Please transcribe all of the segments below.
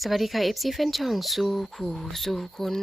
สวัสดีค่ะ FC แฟนช่องสู่ขู่สู่คน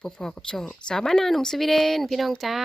พบพอกับช่องสาวบ้านนาหนุ่มสวีเดนพี่น้องจ้า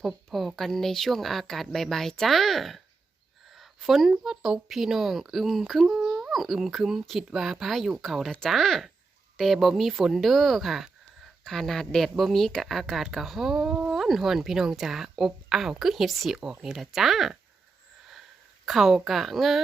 พบพอกันในช่วงอากาศบ่ายๆจ้า ฝนว่าตกพี่น้อง อึมครึมอึมครึมคิดว่าพายุเข้าละจ้า แต่บ่มีฝนเด้อค่ะ ขนาดแดดบ่มีกับอากาศก็ร้อนร้อนพี่น้องจ้าอบอ้าวคือเห็ดสีออกนี่ละจ้า เขากะงา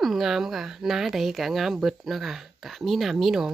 มงามค่ะน้าใดกะงามเบิดเนาะค่ะกะมีน้ำมีหนอง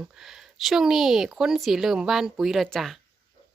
ช่วงนี้คนสิเริ่มว่านปุ๋ยละจ้ะ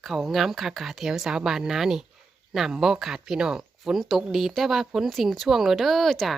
เขางามค่ะค่ะแถวสาวบานน้านี่น้ำบ่ขาดพี่น้องฝนตกดีแต่ว่าฝนสิ่งช่วงแล้วเด้อจ้ะ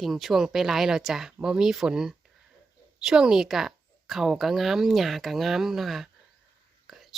ทิ้งช่วงไปหลายแล้วจ้ะบ่มีฝน ช่วงนี้กะเขากะงามหญ้ากะงามเนาะค่ะ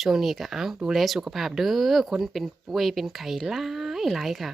ช่วงนี้ก็เอาดูแลสุขภาพเด้อคนเป็นป่วยเป็นไข้หลายหลายค่ะ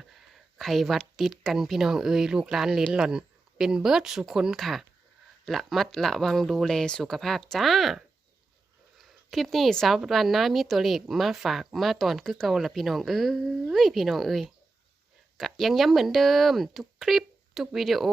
ไข้หวัดติดกันพี่น้องเอ่ยลูกหลานเลนหล่อน เป็นเบิร์ดสุคนค่ะ ละมัดละวังดูแลสุขภาพจ้า คลิปนี้สาววันน้ามีตัวเลขมาฝากมาตอนคือเก่าละพี่น้องเอ้ยพี่น้องเอ้ยก็ยังย้ำเหมือนเดิม ทุกคลิปทุกวิดีโอ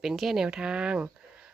เป็นแค่แนวทาง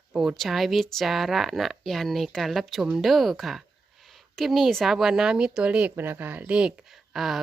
โปรดใช้วิจารณญาณในการรับชมเด้อค่ะ คลิปนี้สาววันน้ามีตัวเลขนะคะเลข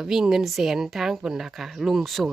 วิ่งเงินแสนทางปุ่นนะคะลุงส่ง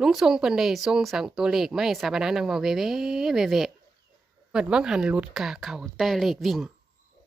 ลุงทรงเพิ่นได้ส่งสั่งตัวเลขไมาให้สาบานานางเว้าเว่ๆเว่ๆเปิดวังหันหลุดกะเขาแต่เลขวิ่ง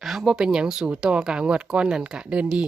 อ้าวบ่เป็นหยังสู่ต่อกะงวดก้อนนั่นกะ เดินดี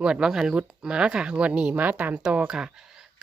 งวดวังหันหลุดมาค่ะงวดหนี้มาตามต่อค่ะ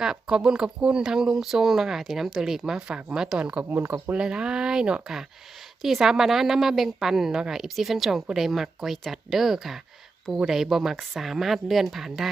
กับขอบุญขอบคุณทั้งลุงทรงนะคะที่นำตัวเลขมาฝากมาตอนขอบุญขอบคุณหลายๆเนาะค่ะ ที่สาบานานำมาแบ่งปันเนาะค่ะอิฟซีแฟนช่องผู้ใดมักก้อยจัดเด้อค่ะ ผู้ใดบ่มักสามารถเลื่อนผ่านได้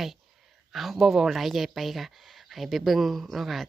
เอาบ่เว้าหลายใหญ่ไปค่ะ ให้ไปเบิ่งเนาะค่ะ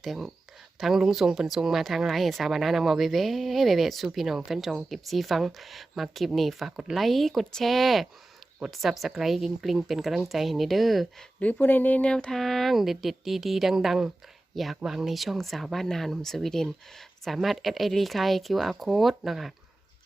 ทั้งลุงทรงเพิ่นทรงมาทางไลน์สาวบานานมาเว้เว้เว้เว้สู่พี่น้องแฟนจองกิบซีฟัง มาคลิปนี้ฝากกดไลค์กดแชร์กด Subscribe กริ๊งกริ๊งเป็นกำลังใจให้นี่เด้อหรือผู้ใดในแนวทางเด็ดๆดีๆดังๆอยากวางในช่องสาวบ้านนาหนุ่มสวีเดน สามารถแอดไอดีคาย QR code นะคะ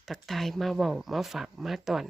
ทักทายมาเว้ามาฝากมาตอน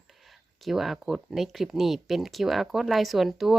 QR code ในคลิปนี้เป็น QR code ลายส่วนตัว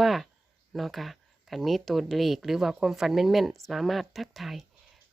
เนาะค่ะ กันมีตัวเลขหรือว่าความฝันแม่นๆ สามารถทักทาย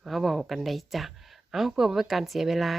มาบอกกันได้จ้ะ เอาเพื่อไม่การเสียเวลา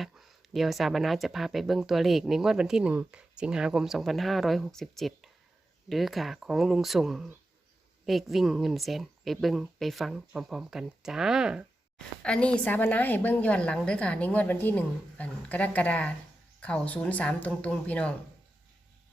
เดี๋ยวสาบนาจะพาไปเบิ่งตัวเลขในงวดวันที่หนึ่งสิงหาคม 2567 หรือค่ะของลุงส่งเลขวิ่งเงินแสนไปเบิ่งไปฟังพร้อมๆ กันจ้า อันนี้สาบนาให้เบิ่งย้อนหลังเด้อค่ะ ในงวดวันที่หนึ่งอันกรกฎาเข่าศูนย์สามตรงๆ พี่น้อง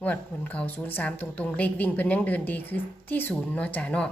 งวดผลเข่าศูนย์สามตรงๆ เลขวิ่งเพิ่นยังเดินดีคือที่ศูนย์เนาะจ้าเนาะ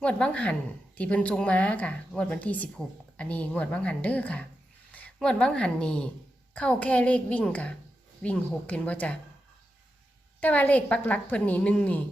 งวดบางหันที่เพิ่นส่งมาค่ะ งวดวันที่16อันนี้งวดบางหันเด้อค่ะ งวดบางหันนี่เข้าแค่เลขวิ่งค่ะ วิ่งหกเห็นบ่จ้ะแต่ว่าเลขปักลักเพิ่นนี่หนึ่งนี่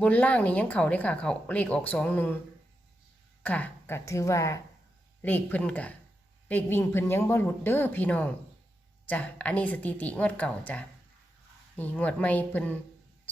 บนล่างนี่ยังเข้าได้ค่ะ เขาเลขออกสองหนึ่งค่ะก็ถือว่าเลขเพิ่นกะเลขวิ่งเพิ่นยังบ่หลุดเด้อพี่น้องจ้ะอันนี้สถิติงวดเก่าจ้ะนี่งวดใหม่เพิ่น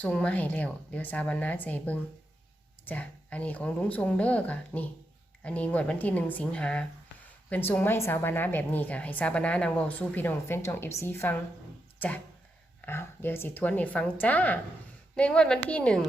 ส่งมาให้แล้ว เดี๋ยวสาบันนาใส่เบิ่ง จ้ะอันนี้ของลุงทรงเด้อค่ะ นี่ อันนี้งวดวันที่หนึ่งสิงหาเป็นทรงไม้สาวบานาแบบนี้ค่ะ ให้สาวบานานางเวาสู้พี่น้องแฟนจองเอฟซีฟังจ้ะเอาเดี๋ยวสิทวนให้ฟังจ้า ในงวดวันที่หนึ่ง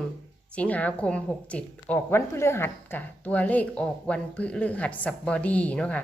สิงหาคมหกจิตออกวันพฤหัสค่ะ ตัวเลขออกวันพฤหัสสับบอดีเนาะค่ะ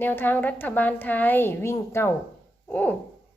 แนวทางรัฐบาลไทยวิ่งเก้าโอ้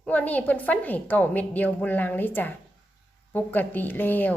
งวดนี้เพิ่นฟันให้เก้าเม็ดเดียวบนรางเลยจ้ะ ปกติแล้ว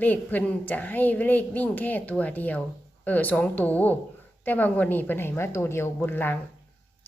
เลขเพิ่นจะให้เลขวิ่งแค่ตัวเดียว เออสองตัวแต่บางวันนี้เพิ่นให้มาตัวเดียวบนลัง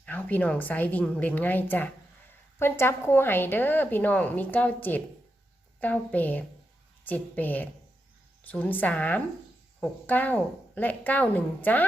เอาพี่น้องสายวิ่งเล่นง่ายจ้ะเพิ่นจับคู่ให้เด้อพี่น้องมีเก้าเจ็ดเก้าแปดเจ็ดแปดศูนย์สามหกเก้าและเก้าหนึ่งจ้า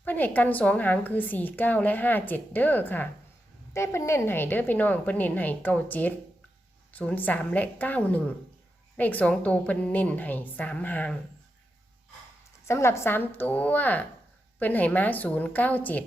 เพิ่นให้กันสองหางคือสี่เก้าและห้าเจ็ดเด้อค่ะ แต่เพิ่นเน้นให้เด้อพี่น้องเพิ่นเน้นให้เก้าเจ็ดศูนย์สามและเก้าหนึ่ง เลขสองตัวเพิ่นเน้นให้สามหางสำหรับสามตัวเพิ่นให้มาศูนย์เก้าเจ็ด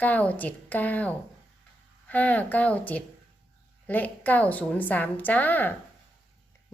เก้าเจ็ดเก้าห้าเก้าเจ็ดและเก้าศูนย์สามจ้า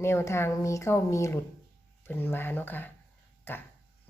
แนวทางมีเข้ามีหลุดเพิ่นว่าเนาะค่ะกะ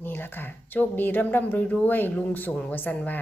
นี่ละค่ะ โชคดีร่ำร่ำรวยๆลุงส่งวสันว่า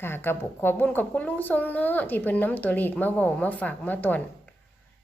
ค่ะกระบุกขอบุญขอบคุณลุงทรงเนาะที่เพิ่นนำตัวเลขมาเว้ามาฝากมาตอน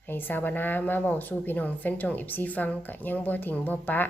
ให้สาวนามาเว้าสู่พี่น้องแฟนจองอิบซีฟังกะยังบ่ถิงบ่ปะ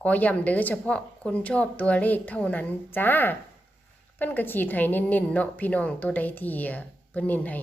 ขอย้ำเด้อเฉพาะคนชอบตัวเลขเท่านั้นจ้าเพิ่นก็ขีดให้เน้นๆเนาะพี่น้องตัวใดที่เพิ่นเน้นให้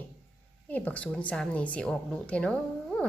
เอ้บักศูนย์สามนี่สิออกดุเทเนาะ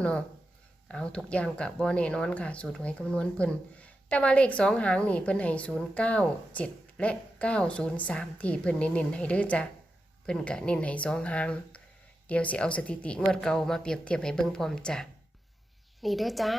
เนาะเอาทุกอย่างกะบ่แน่นอนค่ะ สูตรหวยคำนวณเพิ่นแต่ว่าเลขสองหางนี่เพิ่นให้ศูนย์เก้าเจ็ดและเก้าศูนย์สามที่เพิ่นเน้นๆให้เด้อจ้ะ เพิ่นกะเน้นให้สองหาง เดี๋ยวสิเอาสถิติงวดเก่ามาเปรียบเทียบให้เบิ่งพร้อมจ้ะนี่เด้อจ้า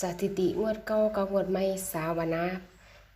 สถิติงวดเก่ากับงวดใหม่สาวนา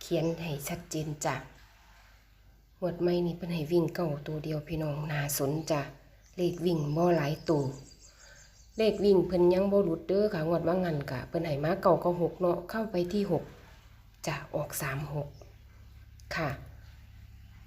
เขียนให้ชัดเจนจ้ะงวดใหม่นี่เพิ่นให้วิ่งเก้าตัวเดียวพี่น้องน่าสนจ้ะเลขวิ่งบ่หลายตัวเลขวิ่งเพิ่นยังบ่หลุดเด้อค่ะงวดว่างันกะเพิ่นให้มาเก่าก็หกเนาะเข้าไปที่หกจะออกสามหกค่ะ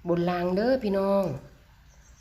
บนรางเด้อพี่น้อง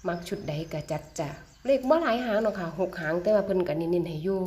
มักชุดใดก็จัดจ้ะเลขบ่หลายหางเนาะค่ะหกหางแต่ว่าเพิ่นก็เน้นๆให้อยู่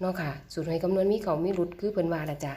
เนาะค่ะสูตรหวยคำนวณมีเขามีหลุดคือเพิ่นว่าละจ้ะ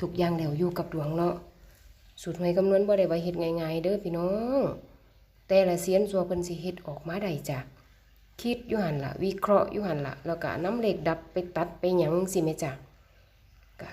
ทุกอย่างแล้วอยู่กับดวงเนาะสูตรหวยคำนวณบ่ได้ว่าเฮ็ดง่ายๆเด้อพี่น้อง แต่ละเสียนสัวเพิ่นสิเฮ็ดออกมาได้จ้ะคิดอยู่หันละวิเคราะห์อยู่หันละแล้วก็น้ำเลขดับไปตัดไปหยังสิแม่จ้ะก็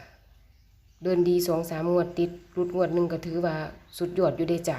เดินดี2-3งสามงวดติดรุดงวดหนึ่งก็ถือว่าสุดยอดอยู่เด้จ้ะ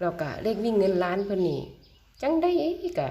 แล้วก็เลขวิ่งเงินล้านเพิ่นนี่ จังได้ก็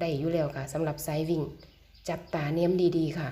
ได้อยู่แล้วค่ะสำหรับสายวิ่ง จับตาเนียมดีๆค่ะ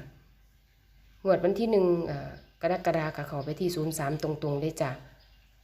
งวดวันที่หนึ่งอ่ากรกฎาคมเขาไปที่ศูนย์สามตรงๆได้จ้ะ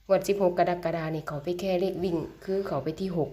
งวดสิบหกกรกฎานี่เขาไปแค่เลขวิ่ง คือเขาไปที่หก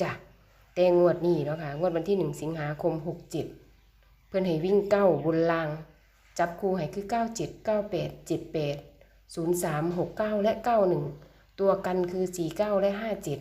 จ้ะแต่งวดนี้เนาะค่ะงวดวันที่หนึ่งสิงหาคมหกเจ็ดเพื่อนให้วิ่งเก้าบนลาง จับคู่ให้คือเก้าเจ็ดเก้าแปดเจ็ดแปดศูนย์สามหกเก้าและเก้าหนึ่งตัวกันคือสี่เก้าและห้าเจ็ด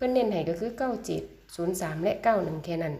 เพื่อนเน้นให้ก็คือเก้าเจ็ดศูนย์สามและเก้าหนึ่งแค่นั้น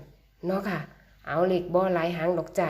เนาะค่ะ เอาเหล็กบ่อหลายหางดอกจ้ะ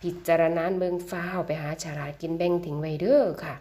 พิจารณาเบิงฟ้าไปหาฉลาดกินแบ่งทิ้งไว้เด้อค่ะ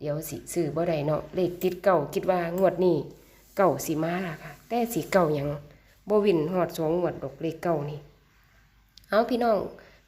เดี๋ยวสิซื้อบ่ได้เนาะเลขติดเก่าคิดว่างวดนี้เก่าสิมาล่ะค่ะ แต่สิเก่ายังบ่วินฮอดสองงวดดอกเลขเก่านี่ เอาพี่น้อง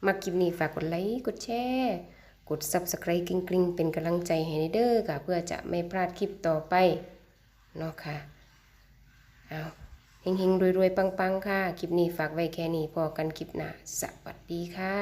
มาคลิปนี้ฝากกดไลค์กดแชร์กด Subscribe กริ๊งๆ เป็นกำลังใจให้เด้อค่ะ เพื่อจะไม่พลาดคลิปต่อไปเนาะค่ะ เอาเฮงๆรวยๆ ปังๆ ค่ะ คลิปนี้ฝากไว้แค่นี้พอกันคลิปหน้าสวัสดีค่ะ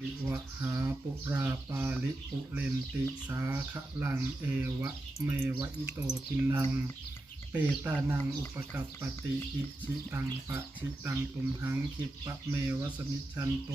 วิวะหาปุราปาลิปุเรนติสาขลังเอวะเมวะอิโตทินัง เปตานังอุปกัปปติอิชิตังปะชิตังตุมหังคิปะเมวะสมิชันโต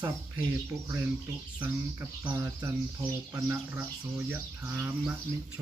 สัพเพปุเรนตุสังกปาจันโทปนะระโสยะถามะนิโช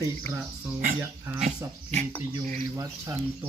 ติระโสยถาสัพพิติโยวิวัชชันโต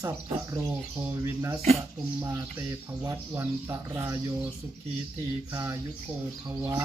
สัพพโรโควินัสตุมมาเตภวัตวันตรายโยสุขีทีคายุโกภวะ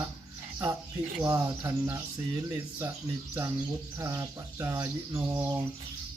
อภิวาทนะสีลิสนิจจังวุธาปจายโน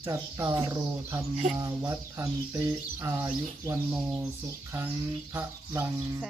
จัตตารโอธรรมาวัฏทันติอายุวันโนสุขังพระลัง